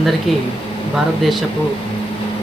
అందరికీ భారతదేశపు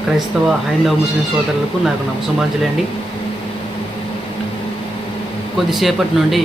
క్రైస్తవ హైందవ ముస్లిం సోదరులకు నాకు నమస్సమాంజలి కొద్దిసేపటి నుండి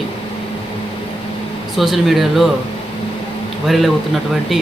సోషల్ మీడియాలో వైరల్ అవుతున్నటువంటి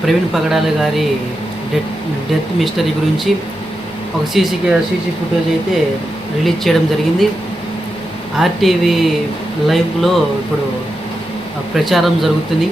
ప్రవీణ్ పగడాల గారి డెత్ డెత్ మిస్టరీ గురించి ఒక సీసీ సీసీ ఫుటేజ్ అయితే రిలీజ్ చేయడం జరిగింది. ఆర్టీవీ లైవ్లో ఇప్పుడు ప్రచారం జరుగుతుంది.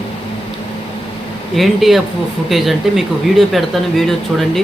ఏంటి ఫుటేజ్ అంటే మీకు వీడియో పెడతాను వీడియో చూడండి.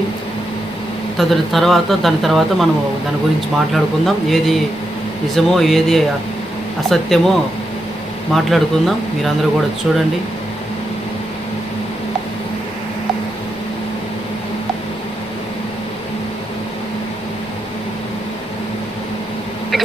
తదు తర్వాత దాని తర్వాత మనం దాని గురించి మాట్లాడుకుందాం. ఏది నిజమో ఏది అసత్యమో మాట్లాడుకుందాం. మీరందరూ కూడా చూడండి.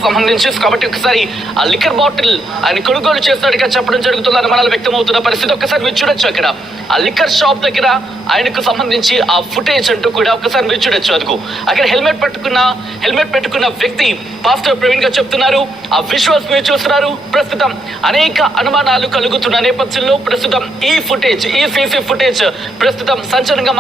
సంబంధించి కాబట్టి ఒకసారి ఆ లిక్కర్ బాటిల్ ఆయన కొనుగోలు చేసినట్టుగా చెప్పడం జరుగుతుంది మనల్ని వ్యక్తమవుతున్న పరిస్థితి ఒకసారి మీరు చూడొచ్చు అక్కడ. ఆ లిక్కర్ షాప్ దగ్గర ఆయనకు సంబంధించి ఆ ఫుటేజ్ అంటూ కూడా ఒకసారి మీరు చూడొచ్చు. అదుగు అక్కడ హెల్మెట్ పెట్టుకున్న హెల్మెట్ పెట్టుకున్న వ్యక్తి పాస్టర్ ప్రవీణ్ గారు చెప్తున్నారు. ఆ విజువల్స్ మీరు చూస్తున్నారు. ప్రస్తుతం అనేక అనుమానాలు కలుగుతున్న నేపథ్యంలో ప్రస్తుతం ఈ ఫుటేజ్ ఈ సీసీ ఫుటేజ్ ప్రస్తుతం సంచలనంగా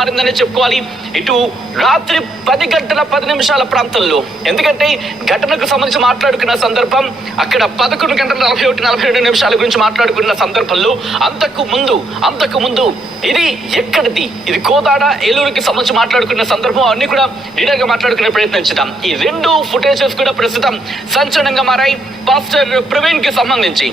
మారిందని చెప్పుకోవాలి. ఇటు రాత్రి పది గంటల పది నిమిషాల ప్రాంతంలో. ఎందుకంటే ఘటనకు సంబంధించి మాట్లాడుకున్న సందర్భం అక్కడ పదకొండు గంటల నలభై ఒకటి నలభై రెండు నిమిషాల గురించి మాట్లాడుకున్న సందర్భంలో అంతకు ముందు అంతకు ముందు ఇది ఎక్కడిది? ఇది కోదాడ ఏలూరుకి సంబంధించి మాట్లాడుకున్న సందర్భం అన్ని కూడా డీటెయిల్గా మాట్లాడుకునే ప్రయత్నించడం ఈ రెండు ఫుటేజెస్ కూడా ప్రస్తుతం సంచలనంగా మారాయి. పాస్టర్ ప్రవీణ్కి సంబంధించి.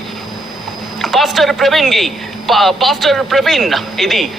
పాస్టర్ ప్రవీణ్కి పా- పాస్టర్ ప్రవీణ్ ఇది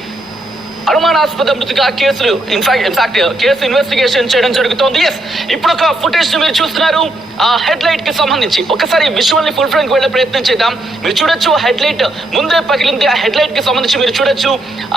అనుమానాస్పద మృతిగా కేసులు ఇన్ఫాక్ట్ ఇన్ఫాక్ట్ కేసు ఇన్వెస్టిగేషన్ చేయడం జరుగుతోంది. ఎస్ ఇప్పుడు ఒక ఫుటేజ్ మీరు చూస్తున్నారు. ఆ హెడ్ లైట్కి సంబంధించి ఒకసారి విజువల్ని ఫుల్ ఫ్రేమ్ వెళ్ళే ప్రయత్నం చేద్దాం. మీరు చూడొచ్చు హెడ్ లైట్ ముందే పగిలింది. ఆ హెడ్ లైట్కి సంబంధించి మీరు చూడొచ్చు.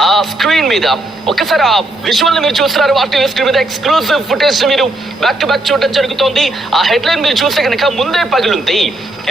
ఆ స్క్రీన్ మీద ఒకసారి ఆ విజువల్ని మీరు చూస్తున్నారు. వాటి స్క్రీన్ మీద ఎక్స్క్లూసివ్ ఫుటేజ్ మీరు బ్యాక్ టు బ్యాక్ చూడడం జరుగుతోంది. ఆ హెడ్ లైన్ మీరు చూస్తే కనుక ముందే పగిలింది.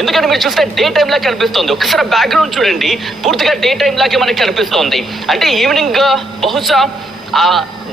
ఎందుకంటే మీరు చూస్తే డే టైమ్ లా కనిపిస్తుంది. ఒకసారి బ్యాక్గ్రౌండ్ చూడండి. పూర్తిగా డే టైం లాగే మనకి కనిపిస్తోంది. అంటే ఈవినింగ్ బహుశా ఆ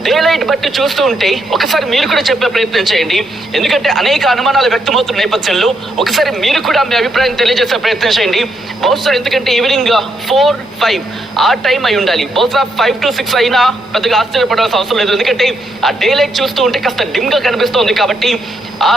డే లైట్ బట్టి చూస్తూ ఉంటే ఒకసారి మీరు కూడా చెప్పే ప్రయత్నం చేయండి. ఎందుకంటే అనేక అనుమానాలు వ్యక్తమవుతున్న నేపథ్యంలో ఒకసారి మీరు కూడా మీ అభిప్రాయం తెలియజేసే ప్రయత్నం చేయండి. బహుశా ఎందుకంటే ఈవినింగ్ ఫోర్ ఫైవ్ ఆ టైం అయి ఉండాలి. బహుశా ఫైవ్ టు సిక్స్ అయినా పెద్దగా ఆశ్చర్యపడాల్సిన అవసరం లేదు. ఎందుకంటే ఆ డే లైట్ చూస్తూ ఉంటే కాస్త డిమ్గా కనిపిస్తోంది కాబట్టి ఆ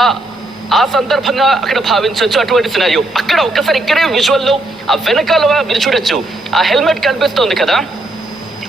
ఆ సందర్భంగా అక్కడ భావించవచ్చు అటువంటి సినారియో అక్కడ ఒక్కసారి ఇక్కడే విజువల్లో ఆ వెనకాల మీరు చూడొచ్చు. ఆ హెల్మెట్ కనిపిస్తోంది కదా?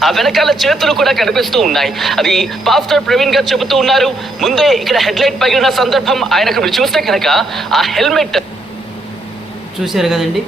ఆ వెనకాల చేతులు కూడా కనిపిస్తూ ఉన్నాయి. అది పాస్టర్ ప్రవీణ్ గారు చెబుతూ ఉన్నారు. ముందే ఇక్కడ హెడ్ లైట్ పగిలిన సందర్భం ఆయనకు మీరు చూస్తే కనుక ఆ హెల్మెట్ చూశారు కదండి?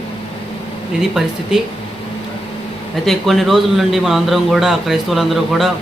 ఇది పరిస్థితి. అయితే కొన్ని రోజుల నుండి మనం అందరం కూడా క్రైస్తవులందరూ కూడా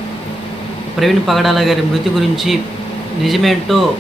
ప్రవీణ్ పగడాల గారి మృతి గురించి నిజమేంటో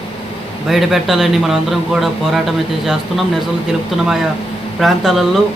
బయట పెట్టాలని మనం అందరం కూడా పోరాటం అయితే చేస్తున్నాం. నిరసనలు తెలుపుతున్నాం ఆయా ప్రాంతాలలో.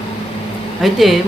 అయితే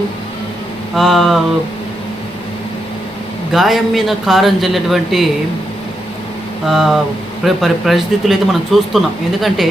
గాయం మీద కారం జల్లేటువంటి పరి- పరిస్థితులు అయితే మనం చూస్తున్నాం. ఎందుకంటే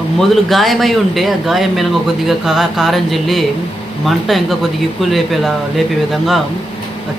మొదలు గాయమై ఉంటే ఆ గాయం మీద కొద్దిగా కారం జల్లి మంట ఇంకా కొద్దిగా ఎక్కువ లేపేలా లేపే విధంగా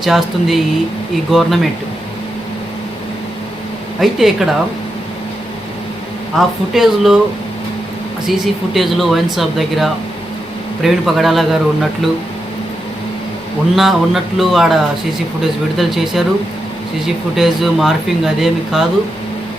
చేస్తుంది ఈ ఈ గవర్నమెంట్. అయితే ఇక్కడ ఆ ఫుటేజ్లో సీసీ ఫుటేజ్లో వైన్ షాప్ దగ్గర ప్రవీణ్ పగడాల గారు ఉన్నట్లు ఉన్న ఉన్నట్లు ఆడ సీసీ ఫుటేజ్ విడుదల చేశారు. సీసీ ఫుటేజ్ మార్ఫింగ్ అదేమి కాదు.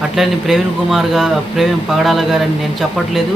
అట్లనే ప్రవీణ్ కుమార్గా ప్రవీణ్ పగడాల గారని అని నేను చెప్పట్లేదు.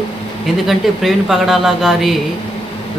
ఎందుకంటే ప్రవీణ్ పగడాల గారి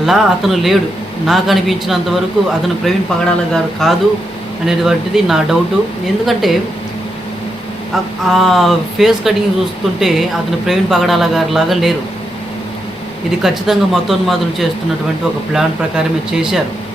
లా అతను లేడు. నాకు అనిపించినంత వరకు అతను ప్రవీణ్ పగడాల గారు కాదు అనేటువంటిది నా డౌటు. ఎందుకంటే ఆ- ఫేస్ కటింగ్ చూస్తుంటే అతను ప్రవీణ్ పగడాల గారి లాగా లేరు. ఇది ఖచ్చితంగా మతోన్మాదులు చేస్తున్నటువంటి ఒక ప్లాన్ ప్రకారమే చేశారు.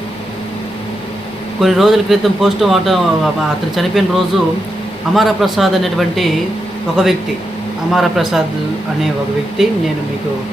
కొన్ని రోజుల క్రితం పోస్ట్ మార్టం అతను చనిపోయిన రోజు అమర ప్రసాద్ అనేటువంటి ఒక వ్యక్తి అమర ప్రసాద్ అనే ఒక వ్యక్తి నేను మీకు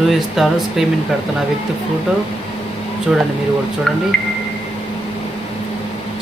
చూపిస్తాను స్క్రీన్ మీద పెడతాను ఆ వ్యక్తి ఫోటో. చూడండి మీరు కూడా చూడండి.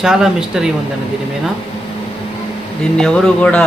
చాలా మిస్టరీ ఉందండి దీని మీద. దీన్ని ఎవరు కూడా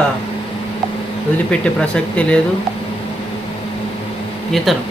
వదిలిపెట్టే ప్రసక్తి లేదు. ఇతను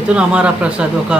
ఇతను అమారా ప్రసాద్ ఒక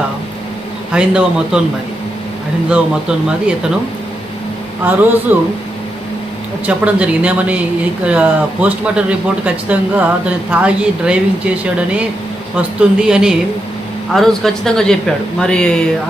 హైందవ మతోన్మది హైందవ మతోన్మది ఇతను. ఆ రోజు చెప్పడం జరిగింది ఏమని? పోస్ట్ మార్టం రిపోర్ట్ ఖచ్చితంగా అతను తాగి డ్రైవింగ్ చేశాడని వస్తుంది అని ఆ రోజు ఖచ్చితంగా చెప్పాడు. మరి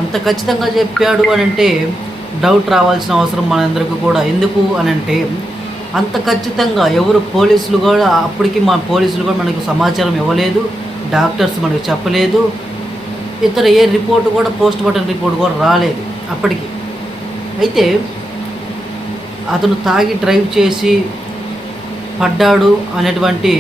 అంత ఖచ్చితంగా చెప్పాడు అని అంటే డౌట్ రావాల్సిన అవసరం మనందరికీ కూడా. ఎందుకు అని అంటే అంత ఖచ్చితంగా ఎవరు పోలీసులు కూడా అప్పటికి మా పోలీసులు కూడా మనకు సమాచారం ఇవ్వలేదు డాక్టర్స్ మనకు చెప్పలేదు ఇతర ఏ రిపోర్ట్ కూడా పోస్ట్ మార్టం రిపోర్ట్ కూడా రాలేదు అప్పటికి. అయితే అతను తాగి డ్రైవ్ చేసి పడ్డాడు అనేటువంటి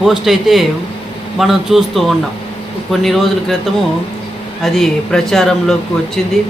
పోస్ట్ అయితే మనం చూస్తూ ఉన్నాం. కొన్ని రోజుల క్రితము అది ప్రచారంలోకి వచ్చింది.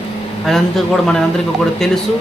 అదంతా కూడా మనందరికీ కూడా తెలుసు.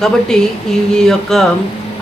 కాబట్టి ఈ ఈ యొక్క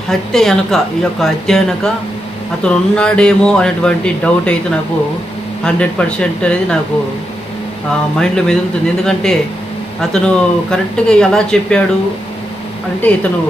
హత్య వెనక ఈ యొక్క హత్య వెనక అతను ఉన్నాడేమో అనేటువంటి డౌట్ అయితే నాకు హండ్రెడ్ పర్సెంట్ అనేది నాకు మైండ్లో మెదులుతుంది. ఎందుకంటే అతను కరెక్ట్గా ఎలా చెప్పాడు అంటే ఇతను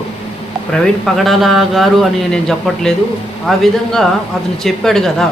ప్రవీణ్ పగడాల గారు అని నేను చెప్పట్లేదు. ఆ విధంగా అతను చెప్పాడు కదా.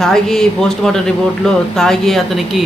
తాగి పోస్ట్ మార్టం రిపోర్ట్లో తాగి అతనికి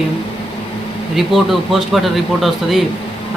రిపోర్టు పోస్ట్ మార్టం రిపోర్ట్ వస్తుంది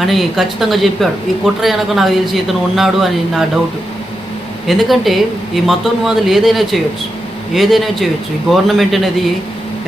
అని ఖచ్చితంగా చెప్పాడు. ఈ కుట్ర వెనక నాకు తెలిసి ఇతను ఉన్నాడు అని నా డౌట్. ఎందుకంటే ఈ మతోన్మాదులు ఏదైనా చేయొచ్చు ఏదైనా చేయొచ్చు. ఈ గవర్నమెంట్ అనేది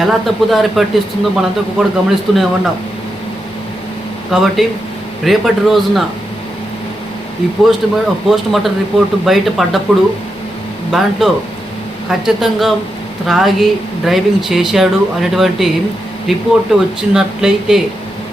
ఎలా తప్పుదారి పట్టిస్తుందో మనంతా కూడా గమనిస్తూనే ఉన్నాం. కాబట్టి రేపటి రోజున ఈ పోస్ట్ పోస్ట్ మార్టం రిపోర్టు బయట పడ్డప్పుడు దాంట్లో ఖచ్చితంగా త్రాగి డ్రైవింగ్ చేశాడు అనేటువంటి రిపోర్ట్ వచ్చినట్లయితే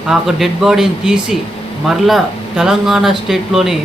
ఆ ఒక డెడ్ బాడీని తీసి మరలా తెలంగాణ స్టేట్లోని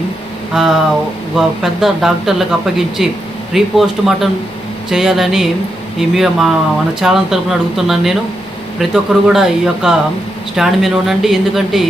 పెద్ద డాక్టర్లకు అప్పగించి రీపోస్ట్ మార్టం చేయాలని ఈ మీ మా మన ఛానల్ తరపున అడుగుతున్నాను నేను. ప్రతి ఒక్కరు కూడా ఈ యొక్క స్టాండ్ మీద ఉండండి. ఎందుకంటే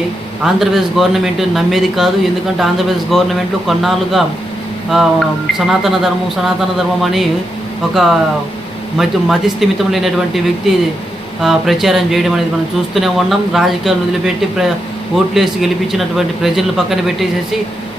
ఆంధ్రప్రదేశ్ గవర్నమెంట్ నమ్మేది కాదు. ఎందుకంటే ఆంధ్రప్రదేశ్ గవర్నమెంట్లో కొన్నాళ్ళుగా సనాతన ధర్మం సనాతన ధర్మం అని ఒక మతి మతిస్థిమితం లేనటువంటి వ్యక్తి ప్రచారం చేయడం అనేది మనం చూస్తూనే ఉన్నాం. రాజకీయాలను వదిలిపెట్టి ప్ర ఓట్లేసి గెలిపించినటువంటి ప్రజలను పక్కన పెట్టేసేసి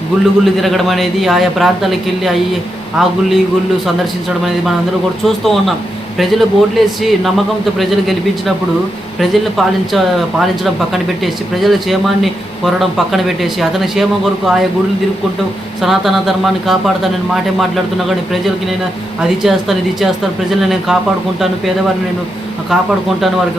గుళ్ళు గుళ్ళు తిరగడం అనేది ఆయా ప్రాంతాలకు వెళ్ళి అయ్యి ఆ గుళ్ళు ఈ గుళ్ళు సందర్శించడం అనేది మనం అందరూ కూడా చూస్తూ ఉన్నాం. ప్రజలు ఓట్లేసి నమ్మకంతో ప్రజలు గెలిపించినప్పుడు ప్రజల్ని పాలించ పాలించడం పక్కన పెట్టేసి ప్రజల క్షేమాన్ని కోరడం పక్కన పెట్టేసి అతని క్షేమం కొరకు ఆయా గుడులు తిరుక్కుంటూ సనాతన ధర్మాన్ని కాపాడుతానని మాటే మాట్లాడుతున్నా కానీ ప్రజలకి నేను అది చేస్తాను ఇది చేస్తాను ప్రజల్ని నేను కాపాడుకుంటాను పేదవారిని నేను కాపాడుకుంటాను వారికి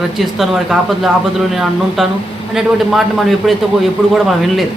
రక్షిస్తాను వారికి ఆపదలు ఆపదలు నేను అన్నుంటాను అనేటువంటి మాటను మనం ఎప్పుడైతే ఎప్పుడు కూడా మనం వినలేదు.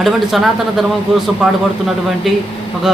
అటువంటి సనాతన ధర్మం కోసం పాటుపడుతున్నటువంటి ఒక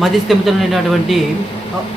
మధ్యస్థిమితమైనటువంటి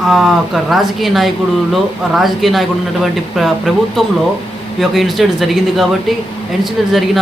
ఆ యొక్క రాజకీయ నాయకుడులో రాజకీయ నాయకుడు ఉన్నటువంటి ప్ర ప్రభుత్వంలో ఈ యొక్క ఇన్సిడెంట్ జరిగింది కాబట్టి ఇన్సిడెంట్ జరిగిన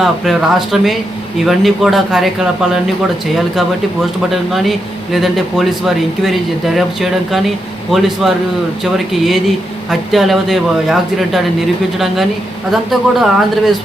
రాష్ట్రమే ఇవన్నీ కూడా కార్యకలాపాలన్నీ కూడా చేయాలి కాబట్టి పోస్ట్ మార్టం కానీ లేదంటే పోలీస్ వారు ఎంక్వైరీ దర్యాప్తు చేయడం కానీ పోలీస్ వారు చివరికి ఏది హత్య లేకపోతే యాక్సిడెంట్ అని నిరూపించడం కానీ అదంతా కూడా ఆంధ్రప్రదేశ్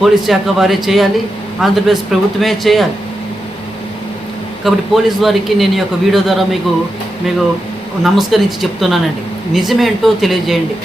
పోలీస్ శాఖ వారే చేయాలి ఆంధ్రప్రదేశ్ ప్రభుత్వమే చేయాలి. కాబట్టి పోలీస్ వారికి నేను ఈ యొక్క వీడియో ద్వారా మీకు మీకు నమస్కరించి చెప్తున్నానండి. నిజమేంటో తెలియజేయండి.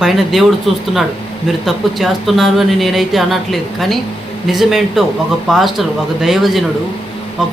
పైన దేవుడు చూస్తున్నాడు. మీరు తప్పు చేస్తున్నారు అని నేనైతే అనట్లేదు. కానీ నిజమేంటో ఒక పాస్టర్ ఒక దైవజనుడు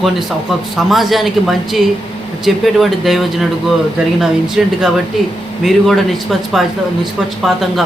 కొన్ని స- ఒక సమాజానికి మంచి చెప్పేటువంటి దైవజనుడు జరిగిన ఇన్సిడెంట్ కాబట్టి మీరు కూడా నిష్పక్షపాత నిష్పక్షపాతంగా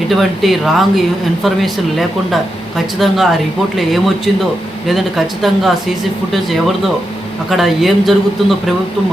ఎటువంటి రాంగ్ ఇన్ఫర్మేషన్ లేకుండా ఖచ్చితంగా ఆ రిపోర్ట్లో ఏమొచ్చిందో లేదంటే ఖచ్చితంగా సీసీ ఫుటేజ్ ఎవరిదో అక్కడ ఏం జరుగుతుందో ప్రభుత్వం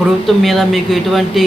ప్రభుత్వం మీద మీకు ఎటువంటి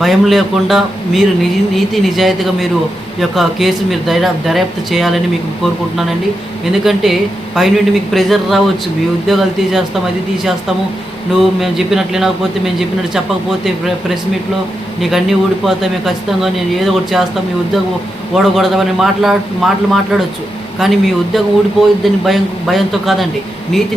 భయం లేకుండా మీరు నిజ నీతి నిజాయితీగా మీరు ఈ యొక్క కేసు మీరు దర్యా దర్యాప్తు చేయాలని మీకు కోరుకుంటున్నానండి. ఎందుకంటే పైనుండి మీకు ప్రెజర్ రావచ్చు. మీ ఉద్యోగాలు తీసేస్తాం అది తీసేస్తాము. నువ్వు మేము చెప్పినట్లు వినకపోతే మేము చెప్పినట్టు చెప్పకపోతే ప్రె- ప్రెస్ మీట్లో నీకు అన్నీ ఊడిపోతాయి. మేము ఖచ్చితంగా నేను ఏదో ఒకటి చేస్తాం. మీ ఉద్యోగం ఓడకూడదామని మాట్లా మాటలు మాట్లాడవచ్చు కానీ మీ ఉద్యోగం ఊడిపోయిద్దని భయం భయంతో కాదండి. నీతి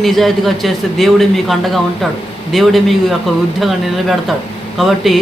నిజాయితీగా చేస్తే దేవుడే మీకు అండగా ఉంటాడు. దేవుడే మీ యొక్క ఉద్యోగాన్ని నిలబెడతాడు. కాబట్టి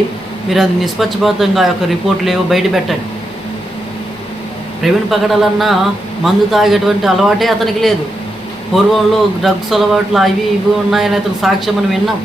మీరు అది నిష్పక్షపాతంగా ఆ యొక్క రిపోర్ట్లు ఏవో బయట పెట్టండి. ప్రవీణ్ పగడాలన్నా మందు తాగేటువంటి అలవాటే అతనికి లేదు. పూర్వంలో డ్రగ్స్ అలవాట్లు అవి ఇవి ఉన్నాయని అతను సాక్ష్యం అని విన్నాం.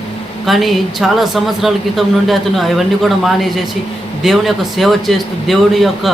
కానీ చాలా సంవత్సరాల క్రితం నుండి అతను అవన్నీ కూడా మానేసేసి దేవుని యొక్క సేవ చేస్తూ దేవుడి యొక్క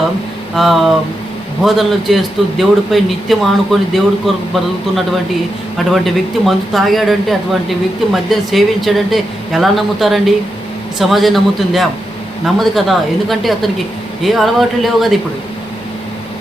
బోధనలు చేస్తూ దేవుడిపై నిత్యం ఆనుకొని దేవుడి కొరకు బ్రతుకుతున్నటువంటి అటువంటి వ్యక్తి మందు తాగాడంటే అటువంటి వ్యక్తి మద్యం సేవించాడంటే ఎలా నమ్ముతారండి? సమాజం నమ్ముతుందా? నమ్మదు కదా. ఎందుకంటే అతనికి ఏ అలవాట్లు లేవు కదా ఇప్పుడు.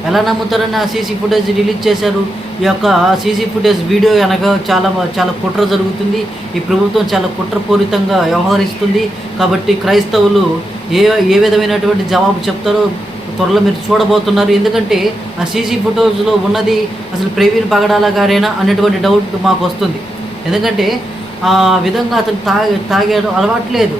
ఎలా నమ్ముతారని ఆ సీసీ ఫుటేజ్ రిలీజ్ చేశారు. ఈ యొక్క సీసీ ఫుటేజ్ వీడియో అనగా చాలా చాలా కుట్ర జరుగుతుంది. ఈ ప్రభుత్వం చాలా కుట్రపూరితంగా వ్యవహరిస్తుంది. కాబట్టి క్రైస్తవులు ఏ ఏ విధమైనటువంటి జవాబు చెప్తారో త్వరలో మీరు చూడబోతున్నారు. ఎందుకంటే ఆ సీసీ ఫొటోస్లో ఉన్నది అసలు ప్రవీణ్ పగడాల గారేనా అనేటువంటి డౌట్ మాకు వస్తుంది. ఎందుకంటే ఆ విధంగా అతను తాగే తాగాడు. అలవాట్లేదు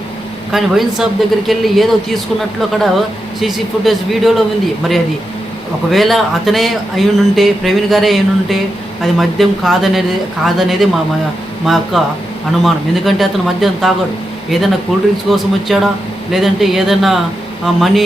కానీ వైన్ షాప్ దగ్గరికి వెళ్ళి ఏదో తీసుకున్నట్లు అక్కడ సీసీ ఫుటేజ్ వీడియోలో ఉంది. మరి అది ఒకవేళ అతనే అయి ప్రవీణ్ గారే అయి ఉంటే అది మద్యం కాదనేది కాదనేది మా మా మా యొక్క అనుమానం. ఎందుకంటే అతను మద్యం తాగడు. ఏదైనా కూల్ డ్రింక్స్ కోసం వచ్చాడా? లేదంటే ఏదైనా మనీ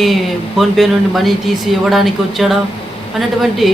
ఫోన్పే నుండి మనీ తీసి ఇవ్వడానికి వచ్చాడా? అనేటువంటి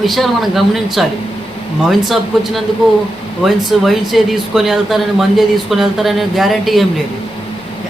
విషయాలు మనం గమనించాలి. వైన్ షాప్కి వచ్చినందుకు వైన్స్ వైన్సే తీసుకొని వెళ్తారని మందే తీసుకొని వెళ్తారనే గ్యారంటీ ఏం లేదు.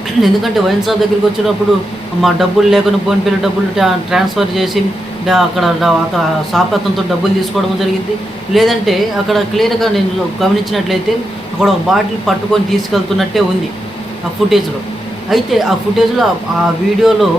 ఎందుకంటే వైన్ షాప్ దగ్గరికి వచ్చినప్పుడు మా డబ్బులు లేకుండా ఫోన్పేలో డబ్బులు ట్రాన్స్ఫర్ చేసి అక్కడ షాప్ అతనితో డబ్బులు తీసుకోవడం జరిగింది. లేదంటే అక్కడ క్లియర్గా నేను గమనించినట్లయితే అక్కడ ఒక బాటిల్ పట్టుకొని తీసుకెళ్తున్నట్టే ఉంది ఆ ఫుటేజ్లో. అయితే ఆ ఫుటేజ్లో ఆ వీడియోలో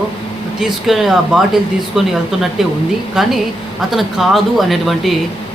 తీసుకొని ఆ బాటిల్ తీసుకొని వెళ్తున్నట్టే ఉంది. కానీ అతను కాదు అనేటువంటి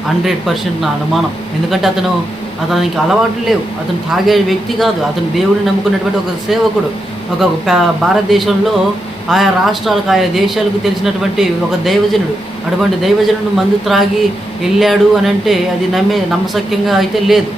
హండ్రెడ్ పర్సెంట్ నా అనుమానం. ఎందుకంటే అతను అతనికి అలవాట్లు లేవు. అతను తాగే వ్యక్తి కాదు. అతను దేవుడిని నమ్ముకున్నటువంటి ఒక సేవకుడు. ఒక భారతదేశంలో ఆయా రాష్ట్రాలకు ఆయా దేశాలకు తెలిసినటువంటి ఒక దైవజనుడు. అటువంటి దైవజనుడు మందు త్రాగి వెళ్ళాడు అని అంటే అది నమ్మే నమ్మశక్యంగా అయితే లేదు.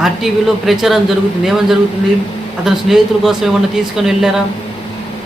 ఆర్టీవీలో ప్రచారం జరుగుతుంది. ఏమని జరుగుతుంది? అతని స్నేహితుల కోసం ఏమన్నా తీసుకొని వెళ్ళారా?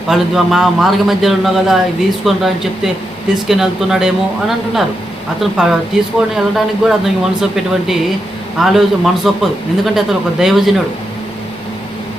వాళ్ళు మా మార్గ మధ్యలో ఉన్నావు కదా తీసుకొని రా అని చెప్తే తీసుకొని వెళ్తున్నాడేమో అని అంటున్నారు. అతను ప- తీసుకొని వెళ్ళడానికి కూడా అతనికి మనసు ఒప్పేటువంటి ఆలోచన మనసు ఒప్పదు. ఎందుకంటే అతను ఒక దైవజనుడు.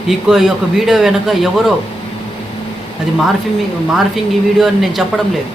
ఈ ఈ యొక్క వీడియో వెనక ఎవరో అది మార్ఫింగ్ మార్ఫింగ్ ఈ వీడియో అని నేను చెప్పడం లేదు.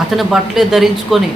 అతని బట్టలే ధరించుకొని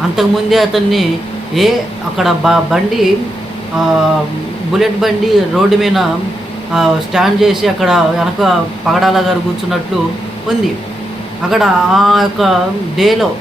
అంతకుముందే అతన్ని ఏ అక్కడ బ బండి బుల్లెట్ బండి రోడ్డు మీద స్టాండ్ చేసి అక్కడ వెనక పగడాల గారు కూర్చున్నట్లు ఉంది. అక్కడ ఆ యొక్క డేలో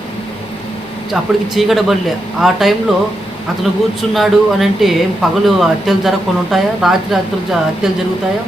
అప్పటికి చీకట పడలే. ఆ టైంలో అతను కూర్చున్నాడు అని అంటే ఏం పగలు హత్యలు జరగకుండా ఉంటాయా? రాత్రి హత్యలు హత్యలు జరుగుతాయా?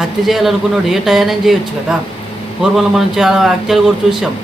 హత్య చేయాలనుకున్నాడు. ఏ టయానైనా చేయొచ్చు కదా. పూర్వంలో మనం చాలా హత్యలు కూడా చూసాం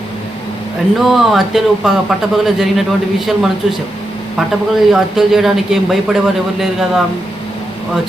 ఎన్నో హత్యలు ప పట్టపగలే జరిగినటువంటి విషయాలు మనం చూసాం పట్టపగలు హత్యలు చేయడానికి ఏం భయపడేవారు ఎవరు లేరు కదా?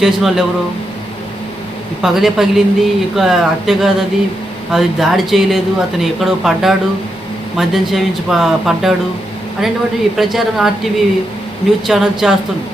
చేసిన వాళ్ళు ఎవరు? ఈ పగలే పగిలింది ఇక హత్య కాదు అది. అది దాడి చేయలేదు. అతను ఎక్కడో పడ్డాడు. మద్యం సేవించి పడ్డాడు. అనేటువంటి ప్రచారం ఆర్టీవీ న్యూస్ ఛానల్ చేస్తుంది.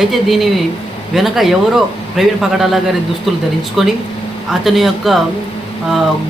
అయితే దీని వెనక ఎవరో ప్రవీణ్ పగడాల గారి దుస్తులు ధరించుకొని అతని యొక్క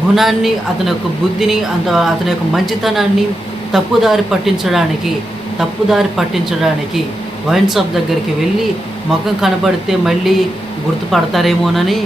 గుణాన్ని అతని యొక్క బుద్ధిని అంత అతని యొక్క మంచితనాన్ని తప్పుదారి పట్టించడానికి తప్పుదారి పట్టించడానికి వైన్ షాప్ దగ్గరికి వెళ్ళి ముఖం కనబడితే మళ్ళీ గుర్తుపడతారేమోనని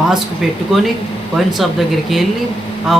మాస్క్ పెట్టుకొని వైన్ షాప్ దగ్గరికి వెళ్ళి ఆ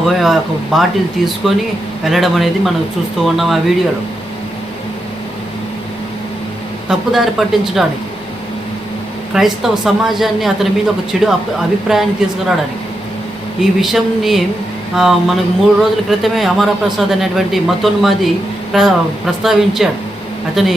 బాటిల్ తీసుకొని వెళ్ళడం అనేది మనం చూస్తూ ఉన్నాం ఆ వీడియోలో. తప్పుదారి పట్టించడానికి క్రైస్తవ సమాజాన్ని అతని మీద ఒక చెడు అభిప్రాయాన్ని తీసుకురావడానికి. ఈ విషయంని మనకు మూడు రోజుల క్రితమే అమరప్రసాద్ అనేటువంటి మతోన్మాది ప్ర ప్రస్తావించాడు. అతని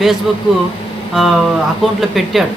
ఫేస్బుక్ అకౌంట్లో పెట్టాడు.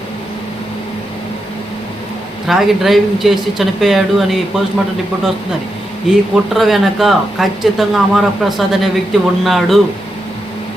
త్రాగి డ్రైవింగ్ చేసి చనిపోయాడు అని పోస్ట్ మార్టం రిపోర్ట్ వస్తుందని. ఈ కుట్ర వెనక ఖచ్చితంగా అమరప్రసాద్ అనే వ్యక్తి ఉన్నాడు.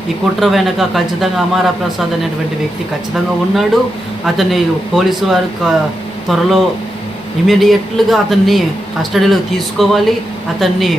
ఈ కుట్ర వెనక ఖచ్చితంగా అమారా ప్రసాద్ అనేటువంటి వ్యక్తి ఖచ్చితంగా ఉన్నాడు. అతన్ని పోలీసు వారు త్వరలో ఇమీడియట్లుగా అతన్ని కస్టడీలో తీసుకోవాలి. అతన్ని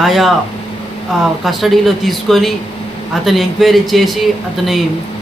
ఆయా ఆ, కస్టడీలో తీసుకొని అతన్ని ఎంక్వైరీ చేసి అతని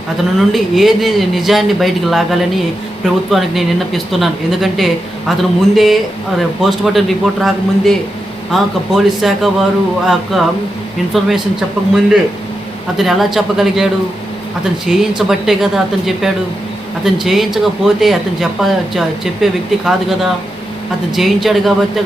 అతని నుండి ఏది నిజాన్ని బయటికి లాగాలని ప్రభుత్వానికి నేను విన్నపిస్తున్నాను. ఎందుకంటే అతను ముందే పోస్ట్ మార్టం రిపోర్ట్ రాకముందే ఆ యొక్క పోలీస్ శాఖ వారు ఆ యొక్క ఇన్ఫర్మేషన్ చెప్పకముందే అతను ఎలా చెప్పగలిగాడు? అతను చేయించబట్టే కదా అతను చెప్పాడు. అతను చేయించకపోతే అతను చెప్ప చెప్పే వ్యక్తి కాదు కదా. అతను చేయించాడు కాబట్టి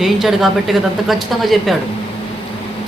చేయించాడు కాబట్టి కదా అంత ఖచ్చితంగా చెప్పాడు.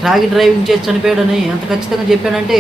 త్రాగి డ్రైవింగ్ చేసి చనిపోయాడని అంత ఖచ్చితంగా చెప్పాడంటే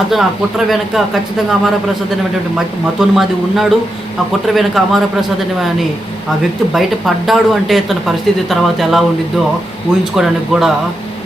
అతను ఆ కుట్ర వెనక ఖచ్చితంగా అమారా ప్రసాద్ అనేటువంటి మతోన్మాది ఉన్నాడు. ఆ కుట్ర వెనక అమార ప్రసాద్ అనే అని ఆ వ్యక్తి బయట పడ్డాడు అంటే తన పరిస్థితి తర్వాత ఎలా ఉండిద్దో ఊహించుకోవడానికి కూడా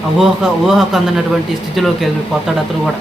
ఊహక ఊహ ఊహకు అందనటువంటి స్థితిలోకి వెళ్ళిపోతాడు అతను కూడా.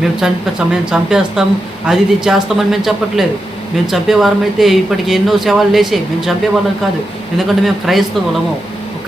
మేము చంపే మేము చంపేస్తాం అది ఇది చేస్తామని మేము చెప్పట్లేదు. మేము చంపేవారమైతే ఇప్పటికి ఎన్నో సేవలు లేసే మేము చంపేవాళ్ళం కాదు. ఎందుకంటే మేము క్రైస్తవులము.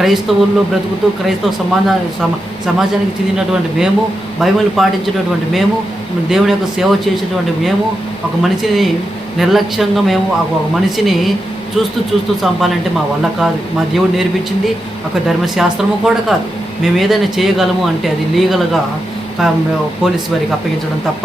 క్రైస్తవుల్లో బ్రతుకుతూ క్రైస్తవ సమాజా సమాజానికి చెందినటువంటి మేము బైబిల్ పాటించినటువంటి మేము దేవుని యొక్క సేవ చేసినటువంటి మేము ఒక మనిషిని నిర్లక్ష్యంగా మేము ఒక మనిషిని చూస్తూ చూస్తూ చంపాలంటే మా వల్ల కాదు. మా దేవుడు నేర్పించింది ఒక ధర్మశాస్త్రము కూడా కాదు. మేము ఏదైనా చేయగలము అంటే అది లీగల్గా పోలీసు పోలీస్ వారికి అప్పగించడం తప్ప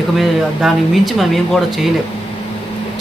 ఇక మే దానికి మించి మేము ఏం కూడా చేయలేము.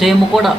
చేయము కూడా.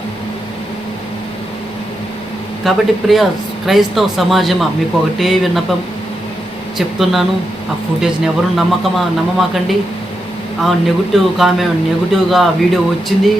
కాబట్టి ప్రియ క్రైస్తవ సమాజమా? మీకు ఒకటే విన్నపం చెప్తున్నాను. ఆ ఫుటేజ్ని ఎవరు నమ్మకమా? నమ్మమాకండి. ఆ నెగిటివ్ కామెంట్ నెగిటివ్గా వీడియో వచ్చింది.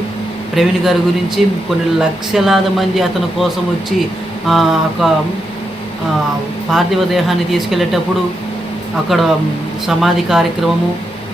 ప్రవీణ్ గారి గురించి కొన్ని లక్షలాది మంది అతని కోసం వచ్చి ఒక పార్థివ దేహాన్ని తీసుకెళ్ళేటప్పుడు అక్కడ సమాధి కార్యక్రమము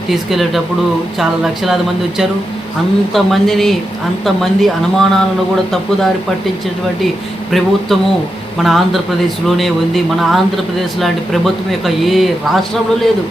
తీసుకెళ్ళేటప్పుడు చాలా లక్షలాది మంది వచ్చారు. అంతమందిని అంతమంది అనుమానాలను కూడా తప్పుదారి పట్టించేటువంటి ప్రభుత్వము మన ఆంధ్రప్రదేశ్లోనే ఉంది. మన ఆంధ్రప్రదేశ్ లాంటి ప్రభుత్వం యొక్క ఏ రాష్ట్రంలో లేదు.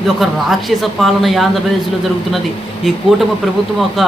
ఇది ఒక రాక్షస పాలన ఈ ఆంధ్రప్రదేశ్లో జరుగుతున్నది. ఈ కూటమి ప్రభుత్వం ఒక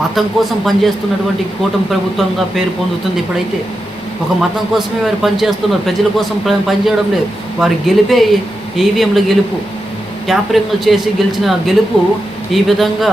మతం కోసం పనిచేస్తున్నటువంటి కూటమి ప్రభుత్వంగా పేరు పొందుతుంది ఇప్పుడైతే. ఒక మతం కోసమే వారు పనిచేస్తున్నారు. ప్రజల కోసం పనిచేయడం లేదు. వారు గెలిపే ఈవీఎంల గెలుపు ట్యాపరింగ్లు చేసి గెలిచిన గెలుపు ఈ విధంగా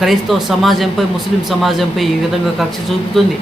క్రైస్తవ సమాజంపై ముస్లిం సమాజంపై ఈ విధంగా కక్ష చూపుతుంది.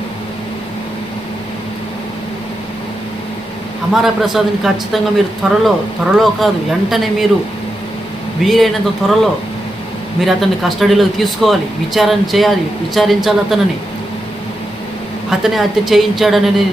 అమారా ప్రసాద్ని ఖచ్చితంగా మీరు త్వరలో త్వరలో కాదు వెంటనే మీరు వీలైనంత త్వరలో మీరు అతన్ని కస్టడీలోకి తీసుకోవాలి విచారణ చేయాలి విచారించాలి అతనిని. అతనే హత్య చేయించాడనేది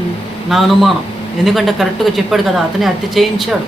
నా అనుమానం. ఎందుకంటే కరెక్ట్గా చెప్పాడు కదా అతనే హత్య చేయించాడు.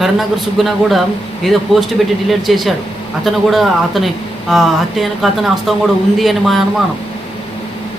కరుణాకర్ సుగ్గున కూడా ఏదో పోస్ట్ పెట్టి డిలీట్ చేశాడు. అతను కూడా అతని ఆ హత్య వెనక అతని హస్తం కూడా ఉంది అని మా అనుమానం.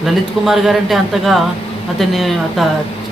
లలిత్ కుమార్ గారంటే అంతగా అతన్ని అత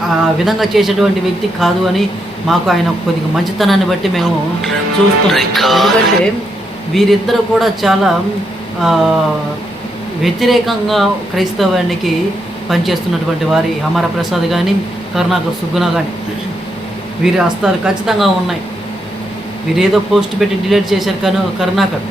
ఆ విధంగా చేసేటువంటి వ్యక్తి కాదు అని మాకు ఆయన కొద్దిగా మంచితనాన్ని బట్టి మేము చూస్తాం. ఎందుకంటే వీరిద్దరు కూడా చాలా వ్యతిరేకంగా క్రైస్తవానికి పనిచేస్తున్నటువంటి వారి అమర ప్రసాద్ కానీ కరుణాకర్ సుగ్గుణ కానీ వీరి హస్తాలు ఖచ్చితంగా ఉన్నాయి. వీరు ఏదో పోస్ట్ పెట్టి డిలీట్ చేశారు కానీ కరుణాకర్.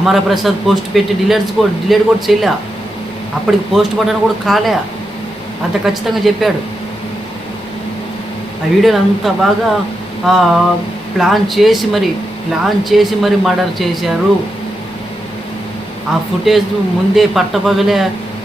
అమర ప్రసాద్ పోస్ట్ పెట్టి డిలీట్స్ కూడా డిలీట్ కూడా చేయలే. అప్పటికి పోస్ట్ బటన్ కూడా కాలే. అంత ఖచ్చితంగా చెప్పాడు. ఆ వీడియోలు అంత బాగా ప్లాన్ చేసి మరి ప్లాన్ చేసి మరి మర్డర్ చేశారు. ఆ ఫుటేజ్ ముందే పట్టపగలే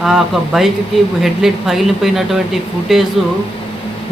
ఆ ఒక బైక్కి హెడ్లైట్ పగిలిపోయినటువంటి ఫుటేజ్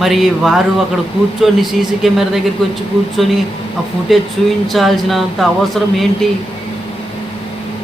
మరి వారు అక్కడ కూర్చొని సీసీ కెమెరా దగ్గరికి వచ్చి కూర్చొని ఆ ఫుటేజ్ చూపించాల్సినంత అవసరం ఏంటి?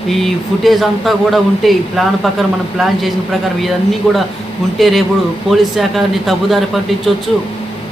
ఈ ఫుటేజ్ అంతా కూడా ఉంటే ఈ ప్లాన్ ప్రకారం మనం ప్లాన్ చేసిన ప్రకారం ఇవన్నీ కూడా ఉంటే రేపు పోలీస్ శాఖని తప్పుదారి పట్టించవచ్చు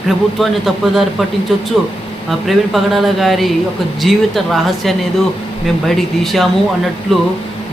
ప్రభుత్వాన్ని తప్పుదారి పట్టించవచ్చు ఆ ప్రవీణ్ పగడాల గారి ఒక జీవిత రహస్యాన్ని ఏదో మేము బయటికి తీశాము అన్నట్లు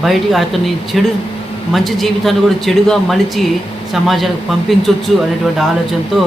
బయటికి అతని చెడు మంచి జీవితాన్ని కూడా చెడుగా మలిచి సమాజానికి పంపించవచ్చు అనేటువంటి ఆలోచనతో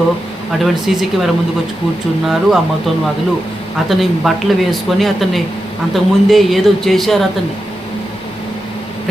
అటువంటి సీసీ కెమెరా ముందుకు వచ్చి కూర్చున్నారు ఆ మతోన్వాదులు అతని బట్టలు వేసుకొని అతన్ని అంతకుముందే ఏదో చేశారు అతన్ని.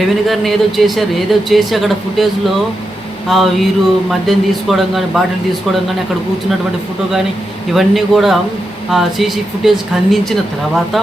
ప్రవీణ్ గారిని ఏదో చేశారు ఏదో చేసి అక్కడ ఫుటేజ్లో వీరు మద్యం తీసుకోవడం కానీ బాటిల్ తీసుకోవడం కానీ అక్కడ కూర్చున్నటువంటి ఫోటో కానీ ఇవన్నీ కూడా ఆ సీసీ ఫుటేజ్ అందించిన తర్వాత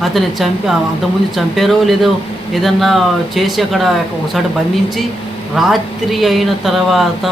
అతన్ని చంపి అంతకుముందు చంపారో లేదో ఏదన్నా చేసి అక్కడ ఒకసారి బంధించి రాత్రి అయిన తర్వాత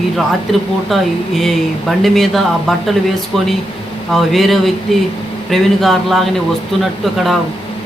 ఈ రాత్రి పూట ఈ- బండి మీద ఆ బట్టలు వేసుకొని వేరే వ్యక్తి ప్రవీణ్ గారు లాగానే వస్తున్నట్టు అక్కడ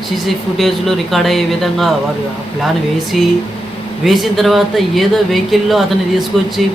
సీసీ ఫుటేజ్లో రికార్డ్ అయ్యే విధంగా వారు ఆ ప్లాన్ వేసి వేసిన తర్వాత ఏదో వెహికల్లో అతన్ని తీసుకొచ్చి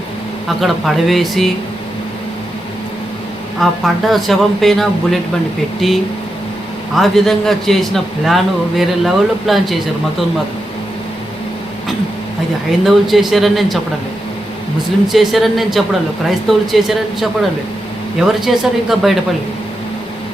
అక్కడ పడవేసి ఆ పడ్డ శవం పైన బుల్లెట్ బండి పెట్టి ఆ విధంగా చేసిన ప్లాను వేరే లెవెల్లో ప్లాన్ చేశారు మతోన్మాదం అది హైందవులు చేశారని నేను చెప్పడం లేదు. ముస్లిమ్స్ చేశారని నేను చెప్పడం లేదు. క్రైస్తవులు చేశారని చెప్పడం లేదు. ఎవరు చేశారు ఇంకా బయటపడలేదు.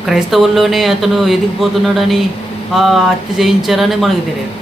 క్రైస్తవుల్లోనే అతను ఎదిగిపోతున్నాడని హత్య చేయించారని మనకు తెలియదు.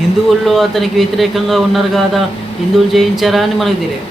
హిందువుల్లో అతనికి వ్యతిరేకంగా ఉన్నారు కదా హిందువులు చేయించారా అని మనకు తెలియదు.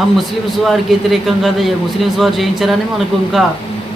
ఆ ముస్లిమ్స్ వారికి వ్యతిరేకం కదా ముస్లిమ్స్ వారు చేయించారని మనకు ఇంకా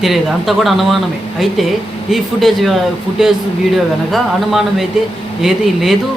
తెలియదు. అంతా కూడా అనుమానమే. అయితే ఈ ఫుటేజ్ ఫుటేజ్ వీడియో కనుక అనుమానం అయితే ఏది లేదు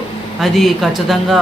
అది ఖచ్చితంగా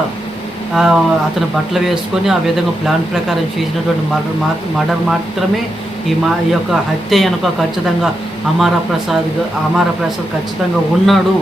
అతను బట్టలు వేసుకొని ఆ విధంగా ప్లాన్ ప్రకారం చేసినటువంటి మర్డర్ మర్డర్ మాత్రమే ఈ మా ఈ యొక్క హత్య వెనుక ఖచ్చితంగా అమారా ప్రసాద్ అమారా ప్రసాద్ ఖచ్చితంగా ఉన్నాడు.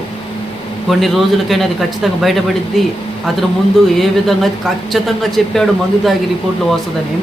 కొన్ని రోజులకైనా అది ఖచ్చితంగా బయటపడిద్ది. అతను ముందు ఏ విధంగా అయితే ఖచ్చితంగా చెప్పాడు మందు తాగి రిపోర్ట్లో వస్తుందని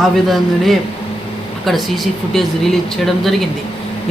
ఆ విధంగానే అక్కడ సీసీ ఫుటేజ్ రిలీజ్ చేయడం జరిగింది.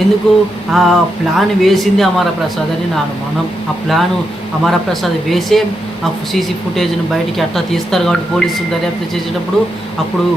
ఎందుకు? ఆ ప్లాన్ వేసింది అమరప్రసాద్ అని నా అనుమానం. ఆ ప్లాను అమర ప్రసాద్ వేసే ఆ సీసీ ఫుటేజ్ని బయటికి అట్టా తీస్తారు కాబట్టి పోలీసులు దర్యాప్తు చేసేటప్పుడు అప్పుడు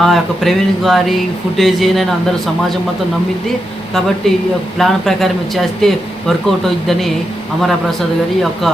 ఆ యొక్క ప్రవీణ్ గారి ఫుటేజ్ ఏనని అందరూ సమాజం మొత్తం నమ్మిద్ది. కాబట్టి ఈ యొక్క ప్లాన్ ప్రకారం చేస్తే వర్కౌట్ అవుద్దని అమరప్రసాద్ గారి యొక్క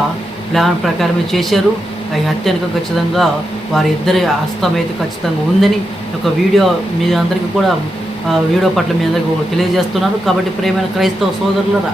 ప్లాన్ ప్రకారమే చేశారు. ఈ హత్య ఖచ్చితంగా వారి ఇద్దరి హస్తం అయితే ఖచ్చితంగా ఉందని ఒక వీడియో మీ అందరికీ కూడా వీడియో పట్ల మీ అందరికీ తెలియజేస్తున్నాను కాబట్టి ప్రేమైన క్రైస్తవ సోదరులరా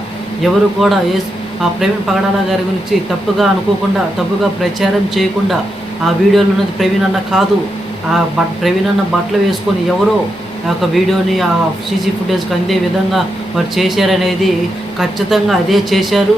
ఎవరు కూడా ఏ ఆ ప్రవీణ్ పగడాల గారి గురించి తప్పుగా అనుకోకుండా తప్పుగా ప్రచారం చేయకుండా ఆ వీడియోలో ఉన్నది ప్రవీణ్ అన్న కాదు. ఆ బట్ ప్రవీణ్ అన్న బట్టలు వేసుకొని ఎవరో ఆ యొక్క వీడియోని ఆ సీసీ ఫుటేజ్కి అందే విధంగా వారు చేశారనేది ఖచ్చితంగా అదే చేశారు.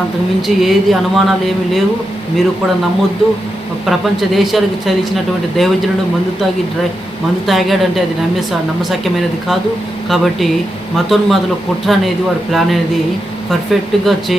అంతకు మించి ఏది అనుమానాలు ఏమీ లేవు. మీరు కూడా నమ్మొద్దు. ప్రపంచ దేశాలకు చదివించినటువంటి దైవజనుడు మందు తాగి డ్రై మందు తాగాడంటే అది నమ్మే నమ్మశక్యమైనది కాదు. కాబట్టి మతోన్మాదుల కుట్ర అనేది వారి ప్లాన్ అనేది పర్ఫెక్ట్గా చే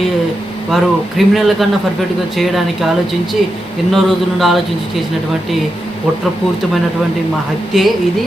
వారు క్రిమినల్ కన్నా పర్ఫెక్ట్గా చేయడానికి ఆలోచించి ఎన్నో రోజుల నుండి ఆలోచించి చేసినటువంటి కుట్రపూరితమైనటువంటి మా హత్యే ఇది.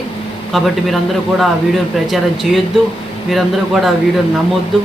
కాబట్టి మీరందరూ కూడా ఆ వీడియోని ప్రచారం చేయొద్దు. మీరందరూ కూడా ఆ వీడియోని నమ్మొద్దు.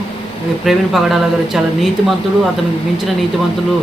ప్రవీణ్ పగడాల గారు చాలా నీతిమంతులు. అతనికి మించిన నీతిమంతులు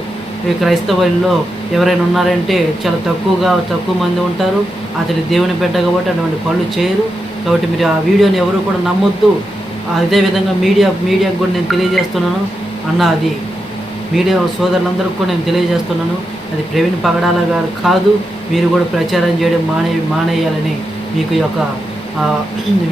ఈ క్రైస్తవుల్లో ఎవరైనా ఉన్నారంటే చాలా తక్కువగా తక్కువ మంది ఉంటారు. అతని దేవుని బిడ్డ కాబట్టి అటువంటి పనులు చేయరు. కాబట్టి మీరు ఆ వీడియోని ఎవరు కూడా నమ్మొద్దు. అదేవిధంగా మీడియా మీడియాకు కూడా నేను తెలియజేస్తున్నాను. అన్న అది మీడియా సోదరులందరికీ కూడా నేను తెలియజేస్తున్నాను. అది ప్రవీణ్ పగడాల గారు కాదు. మీరు కూడా ప్రచారం చేయడం మానే మానేయాలని మీకు యొక్క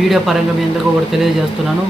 వీడియో పరంగా మీ అందరికీ కూడా తెలియజేస్తున్నాను.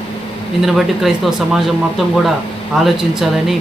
ఇందుని బట్టి క్రైస్తవ సమాజం మొత్తం కూడా ఆలోచించాలని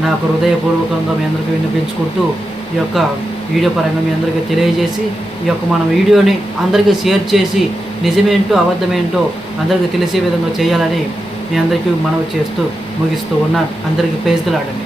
నాకు హృదయపూర్వకంగా మీ అందరికీ వినిపించుకుంటూ ఈ యొక్క వీడియో పరంగా మీ అందరికీ తెలియజేసి ఈ యొక్క మన వీడియోని అందరికీ షేర్ చేసి నిజమేంటో అబద్ధమేంటో అందరికీ తెలిసే విధంగా చేయాలని మీ అందరికీ మనవి చేస్తూ ముగిస్తూ ఉన్నాను. అందరికీ పేజ్దలాడండి